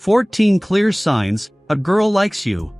14 clear signs a girl likes you.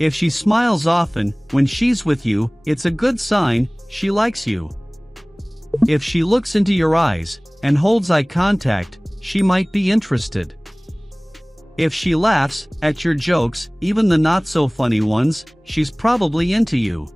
If she smiles often when she's with you, it's a good sign she likes you. If she looks into your eyes and holds eye contact, she might be interested. If she laughs at your jokes, even the not so funny ones, she's probably into you.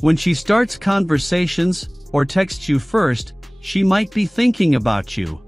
When she starts conversations or texts you first, she might be thinking about you.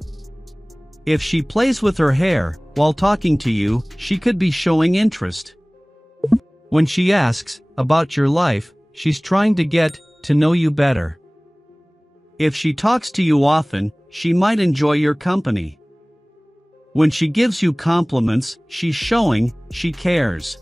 If she plays with her hair while talking to you, she could be showing interest. When she asks about your life, she's trying to get to know you better. If she talks to you often, she might enjoy your company. When she gives you compliments, she's showing she cares.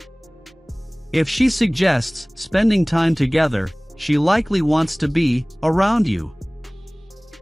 If she suggests spending time together, she likely wants to be around you.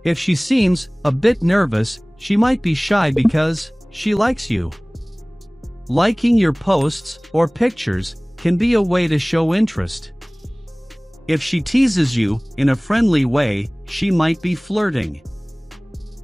If she seems a bit nervous, she might be shy because she likes you. Liking your posts or pictures can be a way to show interest. If she teases you in a friendly way, she might be flirting.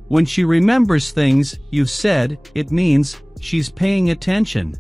When she remembers things you've said, it means she's paying attention.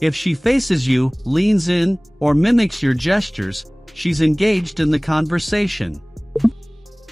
If she faces you, leans in, or mimics your gestures, she's engaged in the conversation.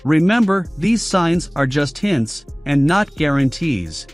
Remember, these signs are just hints and not guarantees.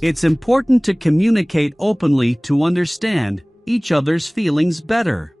It's important to communicate openly to understand each other's feelings better.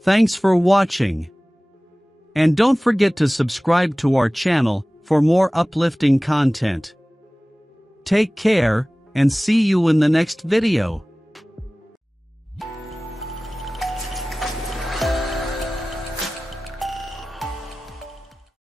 Thanks for watching. And don't forget to subscribe to our channel for more uplifting content. Take care and see you in the next video.